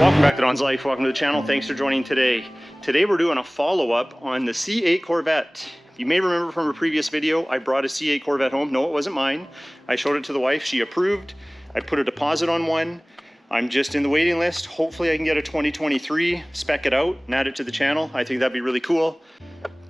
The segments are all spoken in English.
Welcome back to Don's Life. Welcome to the channel. Thanks for joining today. Today we're doing a follow-up on the C8 Corvette. You may remember from a previous video, I brought a C8 Corvette home. No, it wasn't mine. I showed it to the wife. She approved. I put a deposit on one. I'm just in the waiting list. Hopefully I can get a 2023, spec it out and add it to the channel. I think that'd be really cool.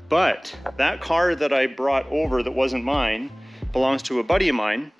But that car that I brought over that wasn't mine belongs to a buddy of mine.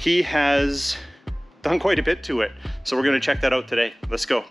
He has done quite a bit to it. So we're gonna check that out today. Let's go.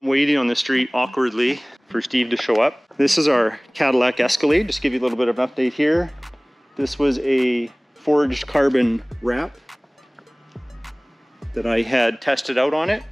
Waiting on the street awkwardly for Steve to show up. This is our Cadillac Escalade. Just give you a little bit of an update here. This was a forged carbon wrap that I had tested out on it.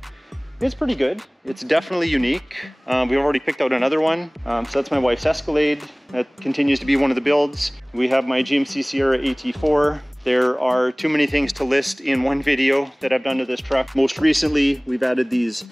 It's pretty good. It's definitely unique. Um, we've already picked out another one. Um, so that's my wife's Escalade. That continues to be one of the builds. We have my GMC Sierra AT4. There are too many things to list in one video that I've done to this truck. Most recently, we've added these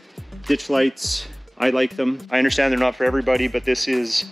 ditch lights. I like them. I understand they're not for everybody, but this is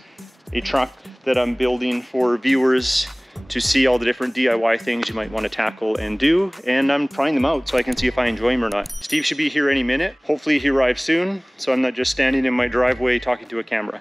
a truck that I'm building for viewers to see all the different DIY things you might want to tackle and do. And I'm trying them out so I can see if I enjoy them or not. Steve should be here any minute. Hopefully he arrives soon, so I'm not just standing in my driveway talking to a camera.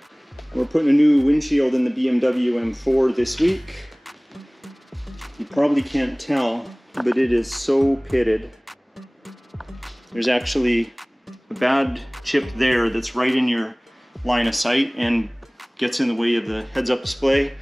We're putting a new windshield in the BMW M4 this week. You probably can't tell, but it is so pitted. There's actually a bad chip there that's right in your line of sight and gets in the way of the heads-up display.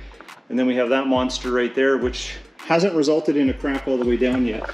And then we have that monster right there, which hasn't resulted in a crack all the way down yet.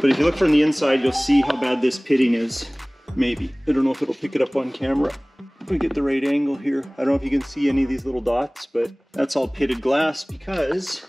But if you look from the inside, you'll see how bad this pitting is. Maybe. I don't know if it'll pick it up on camera. If we get the right angle here. I don't know if you can see any of these little dots, but that's all pitted glass because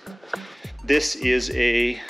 this is a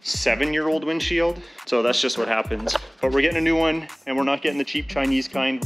seven-year-old windshield. So that's just what happens. But we're getting a new one and we're not getting the cheap Chinese kind.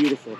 Beautiful.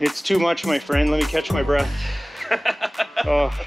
It's too much, my friend. Let me catch my breath. Oh.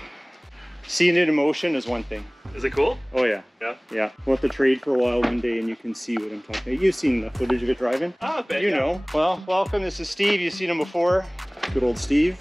Seeing it in motion is one thing. Is it cool? Oh yeah. Yeah. Yeah. We'll have to trade for a while one day and you can see what I'm talking about. You've seen the footage of it driving? Ah, bet, You yeah. know. Well, welcome. This is Steve. You've seen him before. Good old Steve.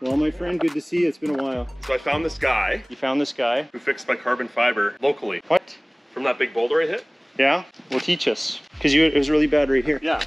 Well, my friend, good to see you. It's been a while. So I found this guy You found this guy. who fixed my carbon fiber locally What? from that big boulder I hit. Yeah? Well, teach us. Because you it was really bad right here. Yeah.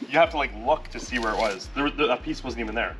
You have to like look to see where it was. There, was- that piece wasn't even there.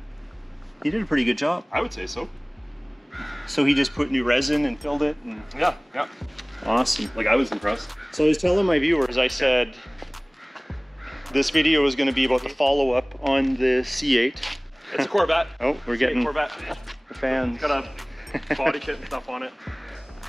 He did a pretty good job. I would say so. So he just put new resin and filled it. And... Yeah, yeah. Awesome. Like I was impressed. So I was telling my viewers, I said, this video is going to be about the follow-up on the C8. It's a Corvette. Oh, we're getting Corvette. the fans. Got a body kit and stuff on it.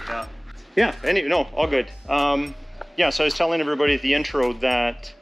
Yeah. Yeah, anyway, no, all good. Um, yeah, so I was telling everybody at the intro that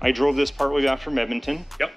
I drove this partway back from Edmonton, Yep.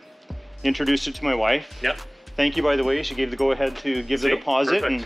introduced it to my wife. Yep. Thank you, by the way. She gave the go-ahead to give the See? deposit. and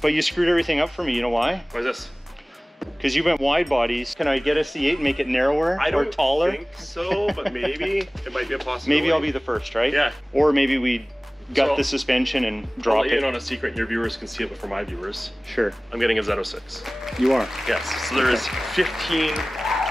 But you screwed everything up for me. You know why? What is this? Because you went wide bodies. Can I get a C8 and make it narrower I or don't taller? think so, but maybe it might be a possibility. Maybe I'll be the first, right? Yeah. Or maybe we gut So- the suspension and drop I'll let you in it. on a secret. Your viewers can see it before my viewers. Sure. I'm getting a Z06. You are. Yes. So there's 15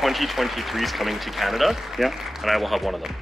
2023s coming to Canada, Yeah. and I will have one of them.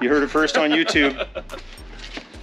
You heard it first on YouTube.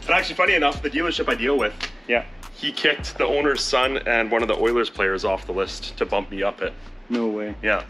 And actually, funny enough, the dealership I deal with, yeah. he kicked the owner's son and one of the Oilers players off the list to bump me up it. No way. Yeah.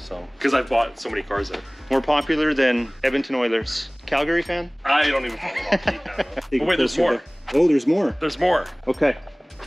So, because I've bought so many cars there. More popular than Edmonton Oilers. Calgary fan? I don't even follow hockey. But it wait, there's more. there. Oh, there's more. There's more. Okay.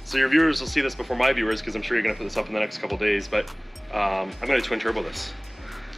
So your viewers will see this before my viewers because I'm sure you're gonna put this up in the next couple days. But um, I'm gonna twin turbo this.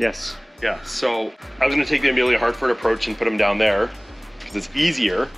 Yes. Yeah. So I was gonna take the Amelia Hartford approach and put them down there because it's easier.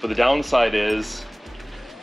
But the downside is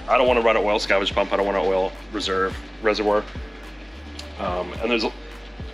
I don't want to run an oil scavenge pump. I don't want an oil reserve reservoir. Um, and there's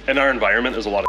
in our environment, there's a lot of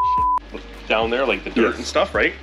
shit down there, like the dirt Yes. and stuff, right?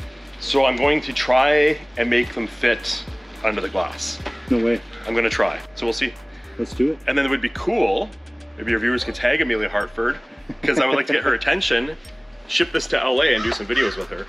So I'm going to try and make them fit under the glass. No way. I'm going to try. So we'll see. Let's do it. And then it would be cool. if your viewers could tag Amelia Hartford because I would like to get her attention. Ship this to LA and do some videos with her.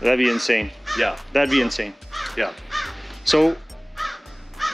That'd be insane. Yeah, That'd be insane. yeah. So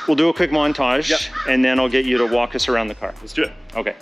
we'll do a quick montage Yep. and then I'll get you to walk us around the car. Let's do it. Okay.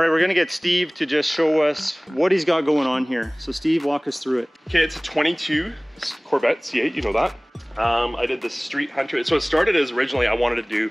All right, we're gonna get Steve to just show us what he's got going on here. So Steve, walk us through it. Okay, it's a 22 Corvette C8, you know that. Um, I did the Street Hunter. So it started as originally I wanted to do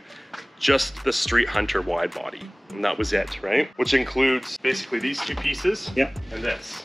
just the Street Hunter wide body, and that was it, right? Which includes basically these two pieces Yeah. and this.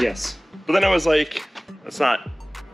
Yes. But then I was like, that's not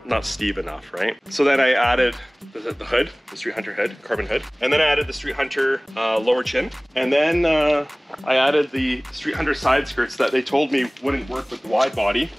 not Steve enough, right? So then I added the, the hood, the Street Hunter hood, carbon hood, and then I added the Street Hunter uh, lower chin, and then uh, I added the Street Hunter side skirts that they told me wouldn't work with the wide body,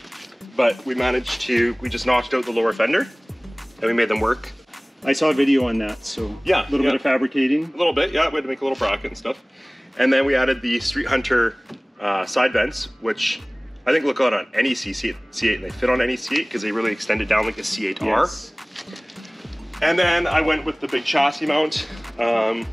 but we managed to. We just notched out the lower fender, and we made them work I saw a video on that, so Yeah, a little yeah. bit of fabricating. a little bit. Yeah, we had to make a little bracket and stuff, and then we added the Street Hunter uh, side vents, which. I think look good on any C8, C8 and they fit on any C8 because they really extend it down like a C8R. Yes. And then I went with the big chassis mount, um,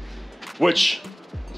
which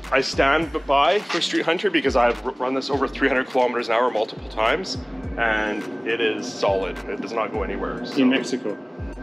I stand by for Street Hunter because I've run this over 300 kilometers an hour multiple times, and it is solid. It does not go anywhere. So. In Mexico.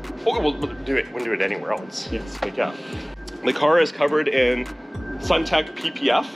Okay, we'll, we'll do it. Wouldn't do it anywhere else. Yes. Like yeah. The car is covered in SunTek PPF,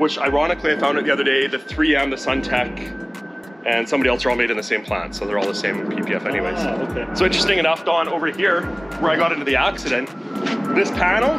which ironically I found it the other day. The 3M, the SunTek, and somebody else are all made in the same plant, so they're all the same PPF anyways. Ah, okay. So interesting enough, Don, over here, where I got into the accident, this panel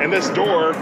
and this door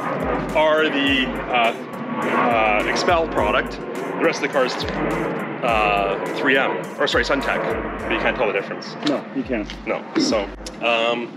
are the uh, uh, XPEL product. The rest of the car is uh, 3M, or sorry, SunTek, but you can't tell the difference. No, you can't. No, so, um,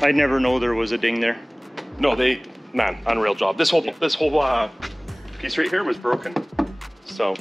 I'd never know there was a ding there. no, they, man, unreal job. This whole, this whole uh, piece right here was broken. So,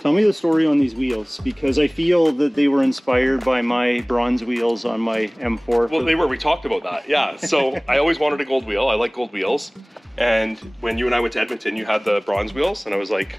Tell me the story on these wheels because I feel that they were inspired by my bronze wheels on my M4. Well, they were. We talked about that. Yeah. So I always wanted a gold wheel. I like gold wheels. And when you and I went to Edmonton, you had the bronze wheels, and I was like,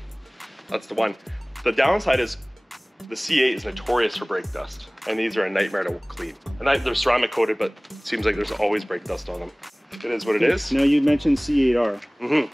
"That's the one." The downside is the C8 is notorious for brake dust, and these are a nightmare to clean. And I, they're ceramic coated, but it seems like there's always brake dust on them. It is what it is. Now you mentioned C8R. Mm-hmm.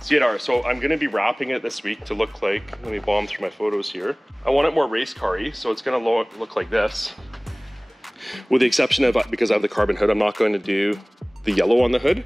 C8R. So I'm going to be wrapping it this week to look like. Let me bomb through my photos here. I want it more race car-y, so it's going to lo- look like this. With the exception of uh, because I have the carbon hood, I'm not going to do the yellow on the hood.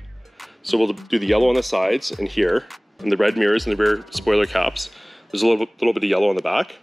So we'll do the yellow on the sides and here, and the red mirrors and the rear spoiler caps. There's a little, little bit of yellow on the back.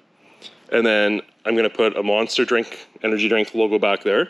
And then I'm going to put a Monster Drink energy drink logo back there.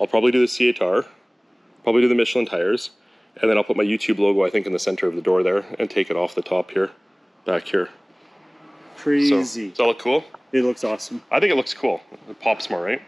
I'll probably do the C8R, probably do the Michelin tires, and then I'll put my YouTube logo, I think, in the center of the door there and take it off the top here, back here. So, Crazy. does that look cool? it looks awesome. I think it looks cool. It pops more, right?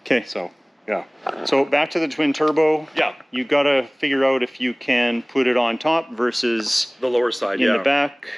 Okay, So, yeah. so back to the twin turbo. Yeah. You got to figure out if you can put it on top versus The lower side, in yeah. the back.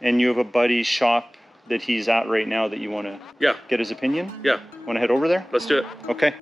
And you have a buddy's shop that he's at right now that you want to Yeah, get his opinion. yeah. Want to head over there? Let's do it. Okay.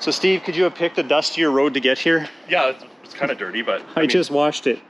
So Steve, could you have picked a dustier road to get here? Yeah, it's, it's kind of dirty, but I, mean, just washed it.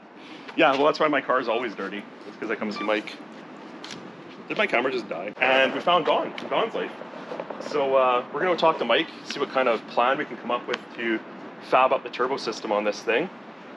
yeah. Well, that's why my car is always dirty. It's because I come see Mike. Did my camera just die? And we found Don Don's Life. So uh, we're gonna go talk to Mike, see what kind of plan we can come up with to fab up the turbo system on this thing.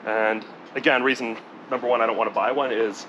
And again, reason number one I don't want to buy one is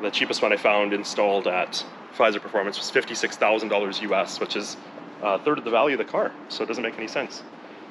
the cheapest one I found installed at Pfizer Performance was fifty-six thousand dollars US, which is a third of the value of the car. So it doesn't make any sense.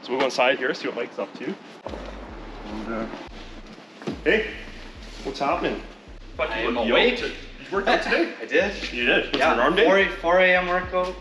So we'll go inside here, see what Mike's up to. And, uh, hey, what's happening? Fuck, I you am look awake. yoked. You worked out today? I did. You did. Was yeah, it an arm day? 4, 4 a.m. workout.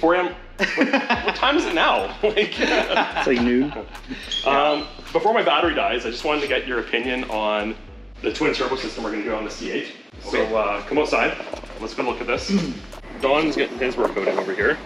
4 a.m. What, what time is it now? like, It's like noon. um, before my battery dies, I just wanted to get your opinion on the twin turbo system we're going to do on the C8. Okay. So uh, come outside. Let's go look at this. Don's getting his workout in over here.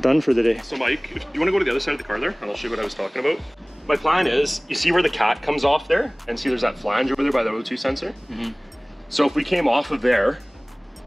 Done for the day. So Mike, if, you want to go to the other side of the car there, and I'll show you what I was talking about. My plan is, you see where the cat comes off there, and see there's that flange over there by the O2 sensor. So if we came off of there,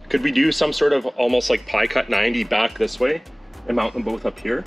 could we do some sort of almost like pie cut 90 back this way and mount them both up here?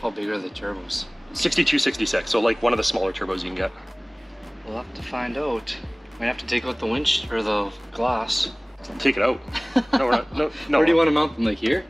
How big are the turbos? 6266, so like one of the smaller turbos you can get. We'll have to find out. Might have to take out the winch or the glass. Take it out. No, we're not. No, no. Where do you want to mount them? Like here?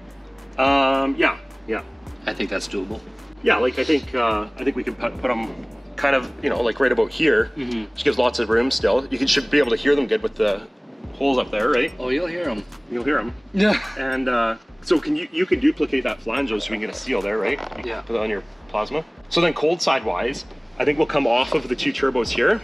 Um, yeah, yeah, I think that's doable. yeah. Like I think, uh, I think we could put, put them kind of, you know, like right about here, Mhm. which gives lots of room still. You can, should be able to hear them good with the holes up there, right? Oh, you'll hear them. You'll hear them. Yeah. And uh, so can you you can duplicate that flange so we can get a seal there, right? You Yeah. Put it on your plasma. So then cold side wise, I think we'll come off of the two turbos here.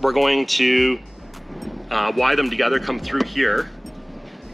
We're going to uh, wire them together, come through here.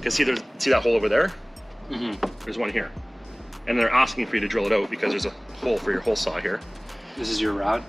Cause see there's see that hole over there? hmm There's one here. And they're asking for you to drill it out because there's a hole for your hole saw here. This is your rod.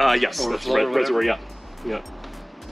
Uh, yes, that's right, reservoir, yeah, yeah.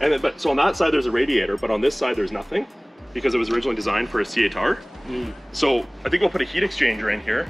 And then, but so on that side there's a radiator, but on this side there's nothing because it was originally designed for a C8R. Mm. So I think we'll put a heat exchanger in here.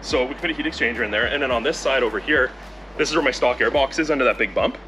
So we can put a heat exchanger in there, and then on this side over here, this is where my stock air box is under that big bump.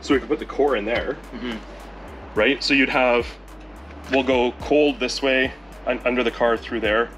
So we can put the core in there, Mhm. right? So you'd have, we'll go cold this way, un- under the car through there,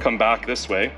come back this way,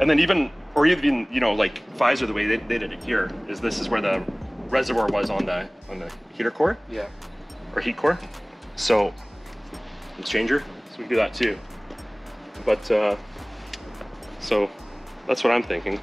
and then even, or even, you know, like Pfizer, the way they, they did it here, is this is where the reservoir was on the on the heater core Yeah. or heat core. So exchanger, so we can do that too. But uh, so that's what I'm thinking.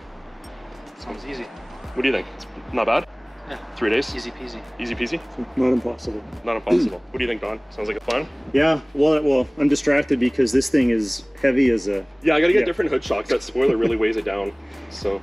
Sounds easy. What do you think? It's not bad. Yeah. Three days, Easy peasy. easy peasy. Not impossible. Not impossible. what do you think, Don? Sounds like a plan. Yeah, well, well, I'm distracted because this thing is heavy as a. Yeah, I gotta get Yeah. different hood shocks. That spoiler really weighs it down. So,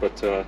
but uh,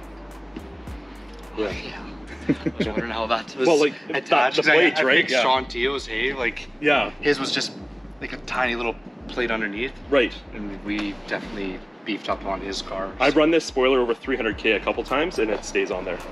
yeah. Yeah. I was wondering how that was Well, like, attached. the 'cause I- plates, I, right? think Yeah. Sean Teo's hay, like Yeah, his was just like a tiny little plate underneath, right. and we definitely beefed up on his car. I've run this spoiler over 300k a couple times, and it stays on there.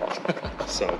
So,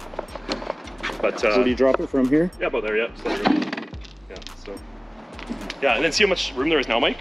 but uh, So do you drop it from here? Yeah, about there, yeah. So. Yeah, so. Yeah, and then see how much room there is now, Mike?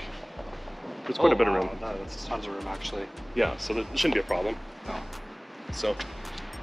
There's quite a bit of room. Oh, wow, That's tons of room actually. Yeah, so there shouldn't be a problem. No. So,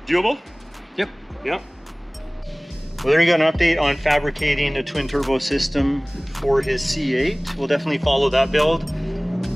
doable? Yep. Yeah. Well, there you got an update on fabricating a twin turbo system for his C8. We'll definitely follow that build.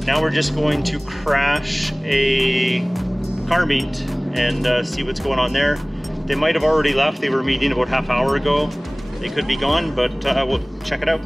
Now we're just going to crash a car meet and uh, see what's going on there. They might have already left. They were meeting about half hour ago. They could be gone, but uh, we'll check it out.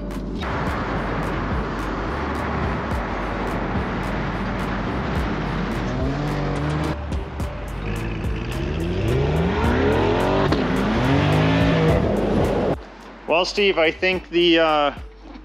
Well, Steve, I think the uh,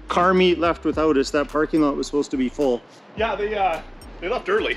car meet left without us. That parking lot was supposed to be full. Yeah, they uh, they left early.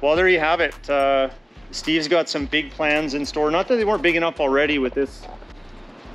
Well, there you have it. Uh, Steve's got some big plans in store. Not that they weren't big enough already with this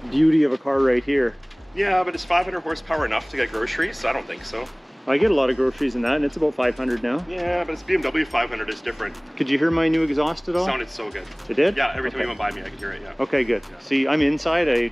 beauty of a car right here. Yeah, but is 500 horsepower enough to get groceries? I don't think so. I get a lot of groceries in that, and it's about 500 now. Yeah, but it's BMW 500 is different. Could you hear my new exhaust at all? It Sounded so good. It did? Yeah, every time you went by me, I could hear it. Yeah. Okay, good. Yeah. See, I'm inside. I,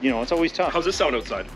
you know, it's always tough. How's this sound outside?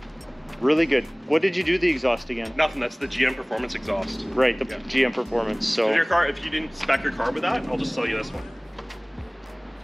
Really good. What did you do the exhaust again? Nothing. That's the GM Performance exhaust. Right, the Yeah. GM Performance. So If your car, if you didn't spec your car with that, I'll just sell you this one.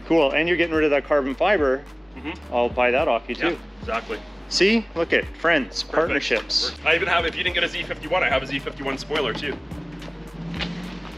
cool. And you're getting rid of that carbon fiber. Mm -hmm. I'll buy that off you too. Yeah, exactly. See, look at friends, Perfect. partnerships. I even have, if you didn't get a Z51, I have a Z51 spoiler too.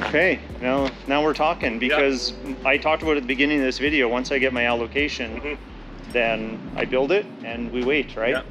Okay, now now we're talking because I talked about at the beginning of this video. Once I get my allocation, Mhm. then I build it and we wait, right? Yeah.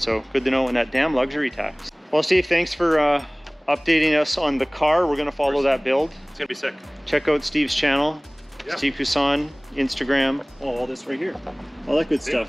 So good to know. And that damn luxury tax. Well, Steve, thanks for uh, updating us on the car. We're gonna follow that build. It's gonna be sick. Check out Steve's channel, Yeah. Steve Cusson, Instagram. Oh, all this right here. All that good stuff.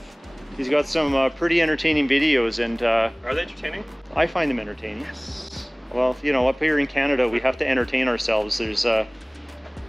He's got some uh, pretty entertaining videos, and uh, Are they entertaining? I find them entertaining. Yes. Well, you know, up here in Canada, we have to entertain ourselves. There's, uh,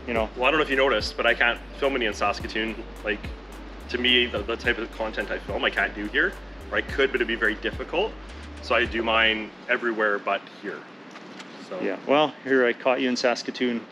you know, Well, I don't know if you noticed, but I can't film any in Saskatoon. Like, to me, the, the type of content I film, I can't do here. Or I could, but it'd be very difficult. So I do mine everywhere but here. So yeah. Well, here I caught you in Saskatoon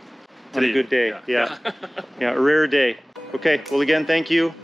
on a good day. yeah. Yeah. yeah, a rare day. Okay. Well, again, thank you.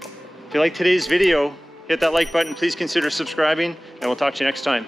If you like today's video, hit that like button. Please consider subscribing, and we'll talk to you next time.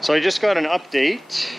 So I just got an update.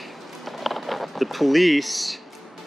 The police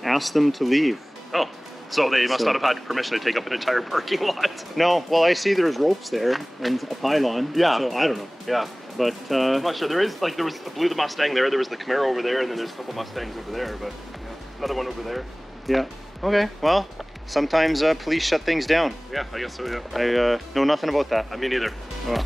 asked them to leave. Oh, so they must So- not have had permission to take up an entire parking lot. No, well, I see there's ropes there and a pylon. Yeah. So I don't know, Yeah. but uh, I'm not sure. There is like there was I blew the Mustang there. There was the Camaro over there, and then there's a couple Mustangs over there. But yeah, another one over there. yeah. Okay. Well, sometimes uh, police shut things down. Yeah, I guess so. Yeah. I uh, know nothing about that. I mean, either. Well,